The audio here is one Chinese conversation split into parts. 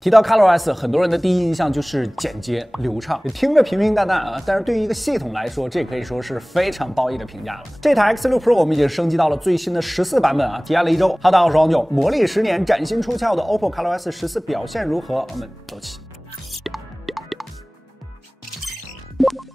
提到 ColorOS，很多人的第一印象就是简洁流畅，听着平平淡淡啊，但是对于一个系统来说，这可以说是非常褒义的评价了。这台 X6 Pro 我们已经升级到了最新的十四版本啊，体验了一周。哈喽，大家好，我是王九，磨砺十年，崭新出鞘的 OPPO ColorOS 十四表现如何？我们走起。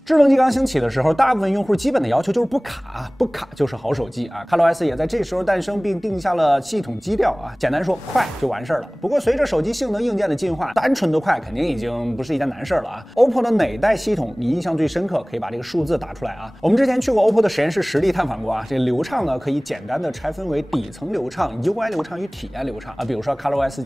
智能机刚兴起的时候，大部分用户基本的要求就是不卡啊，不卡就是好手机啊。ColorOS 也在这时候诞生，并定下了系统基调啊。简单说，快就完事儿了。不过随着手机性能硬件的进化，单纯的快肯定已经不是一件难事儿了啊。OPPO 的哪代系统你印象最深刻？可以把这个数字打出来啊。我们之前去过 OPPO 的实验室实地探访过啊。这流畅呢，可以简单的拆分为底层流畅、UI 流畅与体验流畅啊。比如说 ColorOS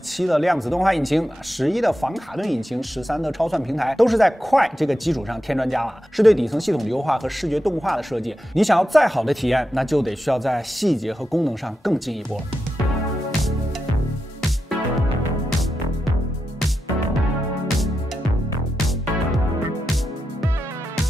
七的量子动画引擎，十一的防卡顿引擎，十三的超算平台，都是在快这个基础上添砖加瓦，是对底层系统的。优化和视觉动画的设计，你想要再好的体验，那就得需要在细节和功能上更进一步了。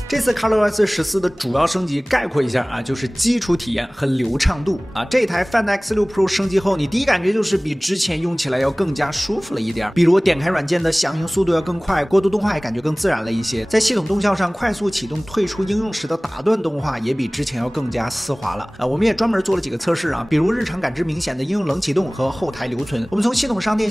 这次 ColorOS 十四的主要升级，概括一下啊，就是基础体验和流畅度啊。这台 Find X6 Pro 升级后，你第一感觉就是比之前用起来要更加舒服了一点。比如点开软件的响应速度要更快，过渡动画也感觉更自然了一些。在系统动效上，快速启动退出应用时的打断动画也比之前要更加丝滑了啊。我们也专门做了几个测试啊，比如日常感知明显的应用冷启动和后台留存。我们从系统商店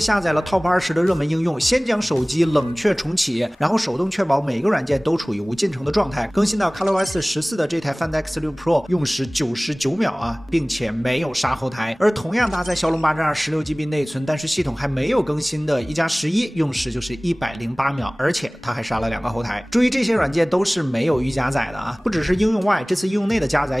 下载了 Top 二十的热门应用，先将手机冷却重启，然后手动确保每个软件都处于无进程的状态。更新到 ColorOS 十四的这台 Find X6 Pro 用时九十九秒啊，并且没有杀后台。而同样搭载骁龙八 Gen 二十六 GB 内存，但是系统还没有更新的一加十一用时就是一百零八秒，而且它还杀了两个后台。注意这些软件都是没有预加载的啊！不只是应用外，这次应用内的加载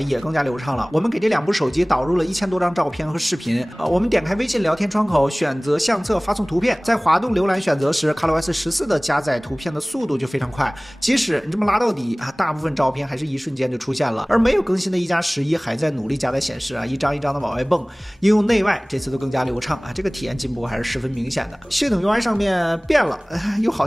也更加流畅了。我们给这两部手机导入了一千多张照片和视频啊。我们点开微信聊天窗口，选择相册发送图片，在滑动浏览选择时，ColorOS 十四的加载图片的速度就非常快。即使你这么拉到底啊，大部分照片还是一瞬间就出现了，而没有更新的一加十一还在努力加载显示啊，一张一张的往外蹦。应用内外这次都更加流畅啊，这个体验进步还是十分明显的。系统 UI 上面变了，又好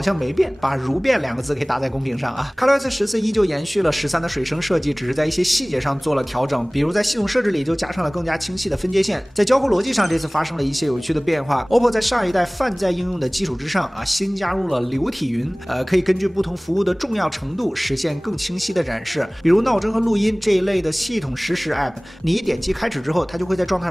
像没变，把“如变”两个字给打在公屏上啊。ColorOS 十四依旧延续了十三的水声设计，只是在一些细节上做了调整，比如在系统设置里就加上了更加清晰的分界线。在交互逻辑上，这次发生了一些有趣的变化。OPPO 在上一代泛在应用的基础之上啊，新加入了流体云，呃，可以根据不同服务的重要程度实现更清晰的展示。比如闹钟和录音这一类的系统实时 App，你一点击开始之后，它就会在状态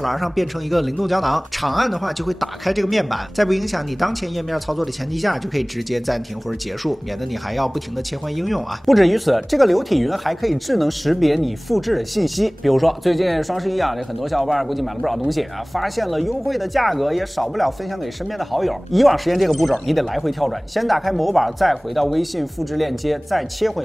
栏上变成一个灵动胶囊。长按的话就会打开这个面板，在不影响你当前页面操作的前提下，就可以直接暂停或者结束，免得你还要不停的切换应用啊。不止于此，这个流体云还可以智能识别你复制的信息。比如说最近双十一啊，这很多小伙伴估计买了不少东西啊，发现了优惠的价格，也少不了分享给身边的好友。以往实现这个步骤，你得来回跳转，先打开某宝，再回到微信复制链接，再切回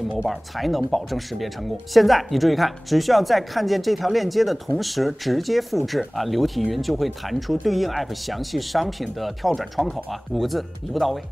某宝才能保证识别。成功。现在你注意看，只需要在看见这条链接的同时，直接复制啊，流体云就会弹出对应 app 详细商品的跳转窗口啊，五个字，一步到位。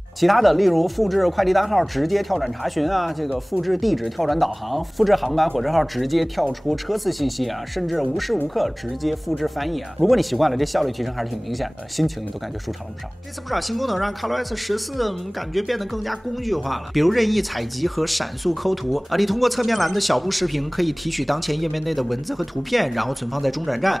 其他的，例如复制快递单号直接跳转查询啊，这个复制地址跳转导航，复制航班火车号直接跳出车次信息啊，甚至无时无刻直接复制翻译啊。如果你习惯了，这效率提升还是挺明显的，心情都感觉舒畅了不少。这次不少新功能让 ColorOS 十四感觉变得更加工具化了，比如任意采集和闪速抠图啊，你通过侧面栏的小步视频可以提取当前页面内的文字和图片，然后存放在中转站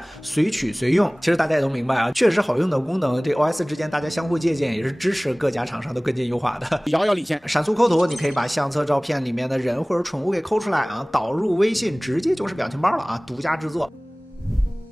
随取随用。其实大家也都明白啊，确实好用的功能，这 OS 之间大家相互借鉴，也是支持各家厂商都。跟进优化的，遥遥领先。闪速抠图，你可以把相册照片里面的人或者宠物给抠出来啊，导入微信，直接就是表情包了啊，独家制作。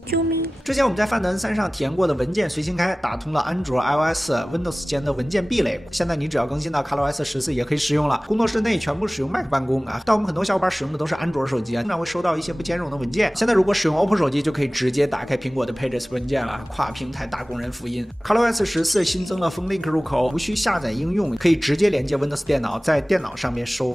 救命！之前我们在 Find N3 上体验过的文件随心开，打通了安卓、iOS、Windows 间的文件壁垒。现在你只要更新到 ColorOS 十四，也可以使用了。工作室内全部使用 Mac 办公啊，但我们很多小伙伴使用的都是安卓手机啊，经常会收到一些不兼容的文件。现在如果使用 OPPO 手机，就可以直接打开苹果的 Pages 文件了，跨平台大工人福音。ColorOS 十四新增了风 Link 入口，无需下载应用，可以直接连接 Windows 电脑，在电脑上面收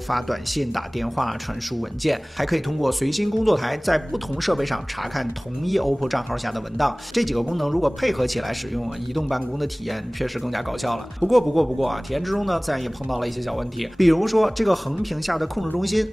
发短信、打电话、传输文件，还可以通过随心工作台在不同设备上查看同一 o 破账号下的文档。这几个功能如果配合起来使用，移动办公的体验确实更加高效了。不过，不过，不过啊，体验之中呢，自然也碰到了一些小问题，比如说这个横屏下的控制中心，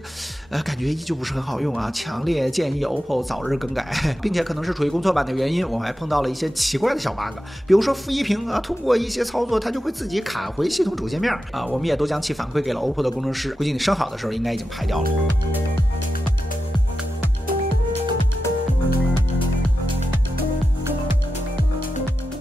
呃，感觉依旧不是很好用啊，强烈建议 OPPO 早日更改，并且可能是处于工作版的原因，我们还碰到了一些奇怪的小 bug，比如说负一屏啊，通过一些操作它就会自己卡回系统主界面啊，我们也都将其反馈给了 OPPO 的工程师，估计你升好的时候应该已经排掉了。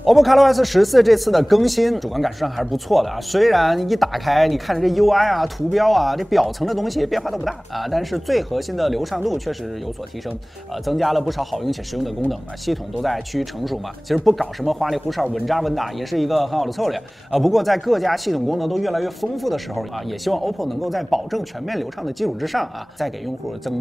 OPPO ColorOS 十四这次的更新，主观感受上还是不错的啊。虽然一打开，你看着这 UI 啊、图标啊，这表层的东西变化都不大啊，但是最核心的流畅度确实有所提升，呃，增加了不少好用且实用的功能啊。系统都在趋于成熟嘛，其实不搞什么花里胡哨、稳扎稳打也是一个很好的策略啊。不过在各家系统功能都越来越丰富的时候啊，也希望 OPPO 能够在保证全面流畅的基础之上啊，再给用户增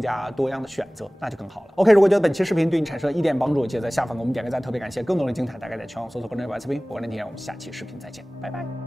加多样的选择，那就更好了。OK，如果觉得本期视频对你产生了一点帮助，记得在下方给我们点个赞，特别感谢。更多的精彩，大概在全网。搜索关注 Y 视频，我是林天，我们下期视频再见，拜拜。